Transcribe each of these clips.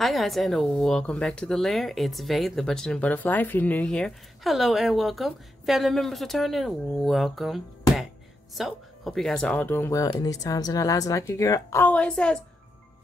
Hi guys and welcome back to the lair. It's Vay, the Budgeting Butterfly. If you're new here, hello and welcome. Family members returning, welcome back. So, hope you guys are all doing well in these times in our lives. like your girl always says,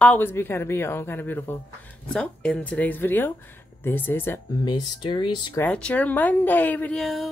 always be kind of be your own kind of beautiful. So, in today's video, this is a Mystery Scratcher Monday video.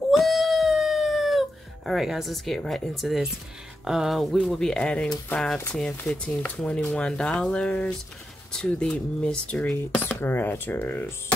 Woo! Alright guys, let's get right into this. Uh, we will be adding 5 10 15 21 dollars to the mystery scratchers.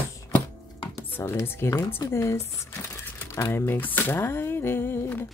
So let's get into this. I'm excited.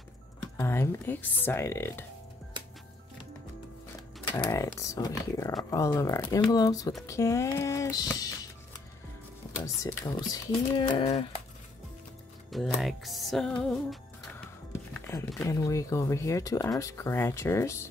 I'm excited. All right, so here are all of our envelopes with cash. I'm gonna sit those here like so. And then we go over here to our scratchers.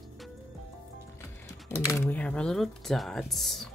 And then we have our little dots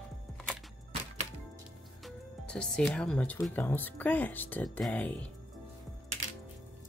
to see how much we gonna scratch today.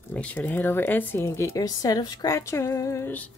Make sure to head over Etsy and get your set of scratchers.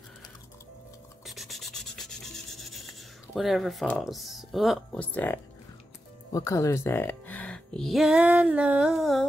Whatever falls. Oh, what's that? What color is that? Yellow.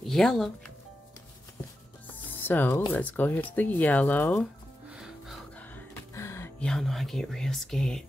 Yellow. So, let's go here to the yellow. Oh, God. Y'all know I get real scared.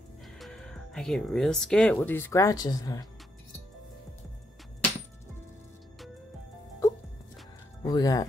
I get real scared with these scratches. Huh? What we got?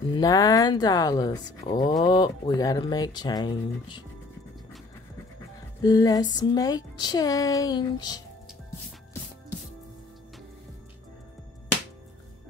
Nine dollars. Oh, we gotta make change. Let's make change.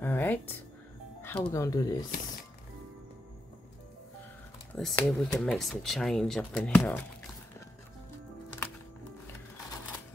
All right. How we gonna do this? Let's see if we can make some change up in here.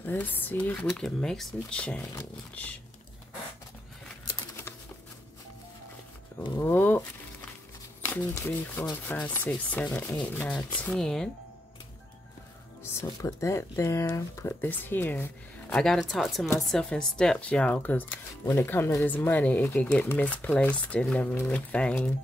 Let's see if we can make some change. Oh, two, three, four, five, six, seven, eight, nine, ten. So put that there, put this here. I gotta talk to myself in steps, y'all, because when it comes to this money, it could get misplaced and everything.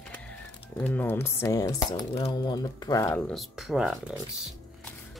You know what I'm saying? So we don't want the problems, problems.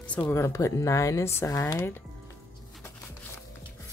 So we're gonna put nine inside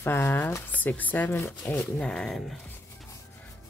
five, six, seven, eight, nine.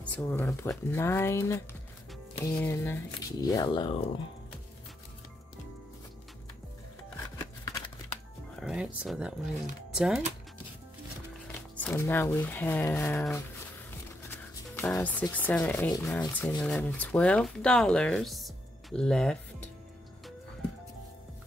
So we're gonna put nine in yellow. All right, so that one is done. So now we have five, six, seven, eight, nine, ten, eleven, twelve dollars left.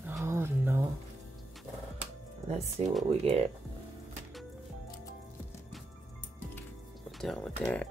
Oh no. Let's see what we get. Done with that.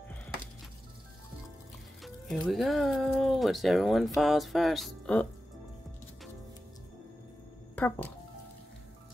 Here we go. Whichever one falls first. Oh. Purple.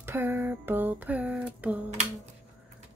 Purple, purple.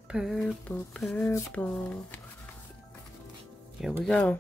Purple, purple. Here we go.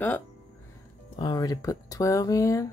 Oh. Already put the 12 in.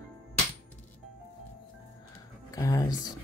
Guys.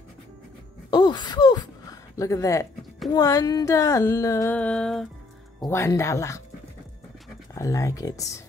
Oof, oof. Look at that. One dollar. One dollar. I like it.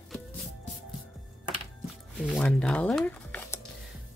One dollar.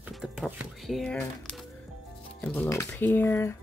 Put the purple here. Envelope here.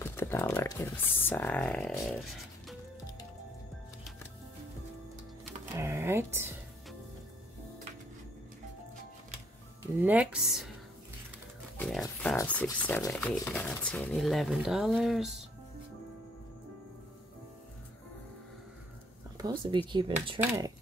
Put the dollar inside. All right. Next, five, six, seven, eight, nine, ten, eleven dollars. I'm supposed to be keeping track.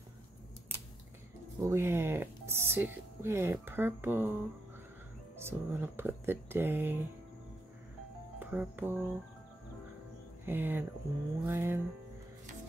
Well, we had six. We had purple, so we're gonna put the day. Purple and one,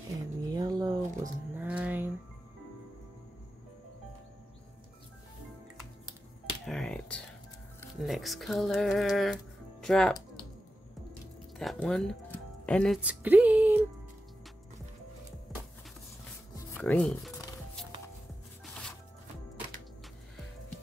and yellow was nine. All right. Next color, drop that one, and it's green. Green.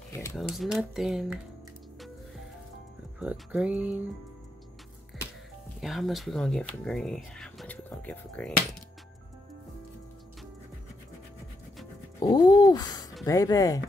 Here goes nothing. Put green. Yeah, how much we gonna get for green? How much we gonna get for green? Oof, baby.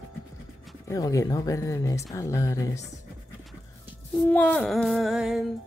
It don't get no better than this. I love this. One.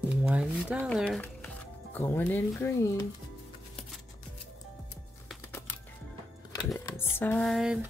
One dollar going in green. Put it inside.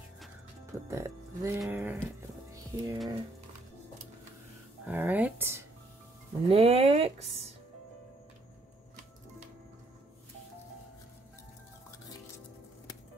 Put that there here. All right. Next.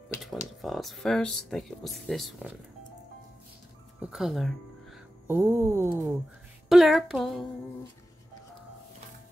Which one falls first? I think it was this one. What color? Ooh, blurple.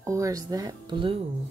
Or is that blue?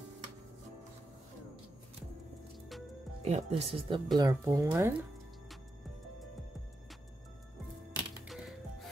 Yep, this is the blurple one.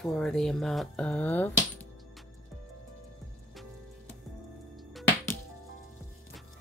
For the amount of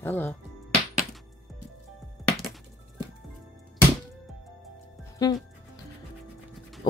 Hello.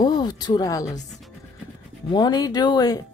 Oh, two dollars. Won't he do it?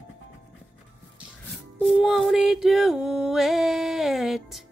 Won't he do it?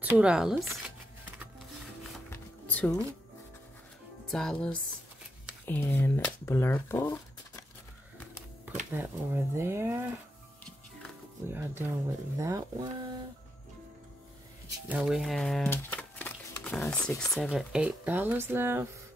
Two dollars. Two dollars in blurple. Put that over there. We are done with that one. Now we have five, six, seven, eight dollars left.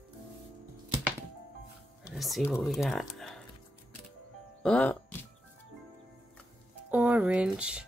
Let's see what we got. Oh, orange.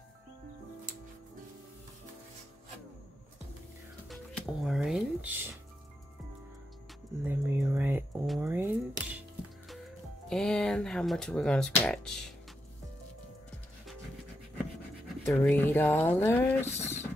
Orange. Let me write orange. And how much are we going to scratch? Three dollars.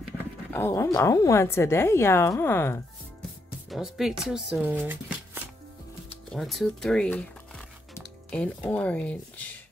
Oh, I'm on one today, y'all, huh? Don't speak too soon. One, two, three. In orange.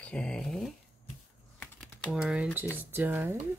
Okay. Orange is done.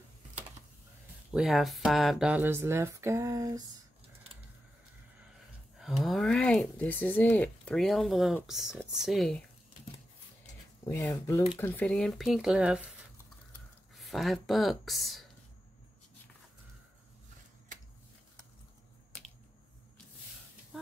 We have $5 left, guys. All right, this is it. Three envelopes. Let's see. We have blue confetti and pink left. Five bucks.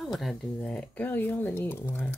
Why would I do that? Girl, you only need one.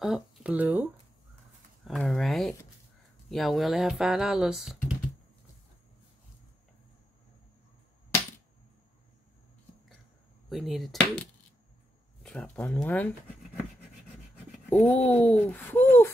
Oh, blue. All right. Y'all, we only have five dollars. We needed two. Drop on one. Ooh, whew.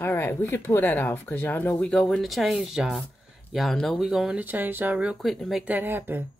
All right, we could pull that off because y'all know we go in the change, y'all. Y'all know we go in the change, y'all, real quick to make that happen.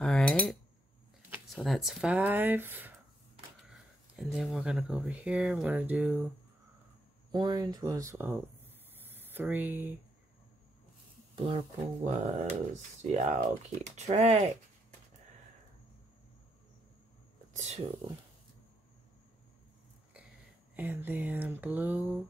All right. So that's five. And then we're going to go over here. We're going to do orange was, oh, three. Blurple was, y'all keep track. Two and then blue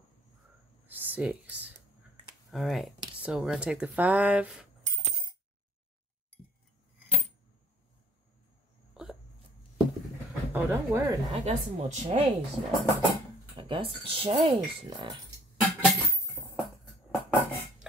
six all right so we're gonna take the five oh don't worry i got some more change now i got some change now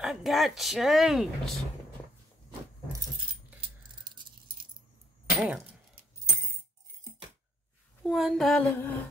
i got change damn one dollar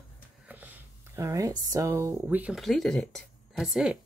all right, so we completed it. That's it.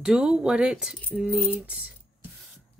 Do what it needs.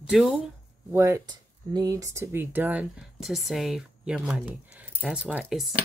Do what needs to be done to save your money. That's why it's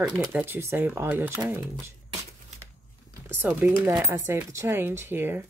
pertinent that you save all your change. So being that I saved the change here,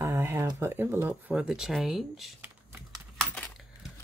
I have an envelope for the change.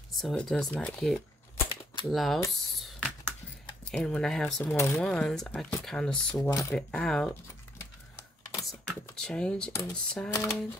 So it does not get lost and when I have some more ones, I can kind of swap it out. So put the change inside.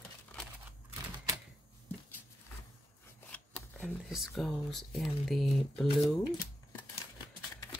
And this goes in the blue.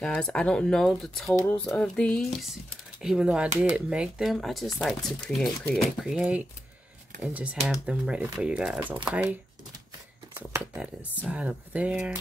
Guys, I don't know the totals of these. Even though I did make them, I just like to create, create, create. And just have them ready for you guys, okay? So put that inside of there.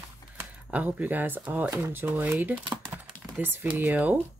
I hope you guys all enjoyed this video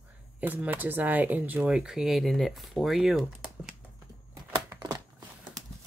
as much as I enjoyed creating it for you.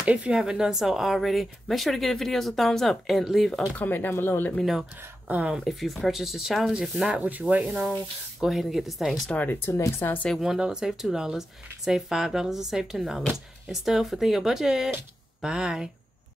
if you haven't done so already, make sure to give the videos a thumbs up and leave a comment down below. Let me know um, if you've purchased the challenge. If not, what you're waiting on, go ahead and get this thing started. Till next time, save $1, save $2, save $5, or save $10. And still within your budget. Bye.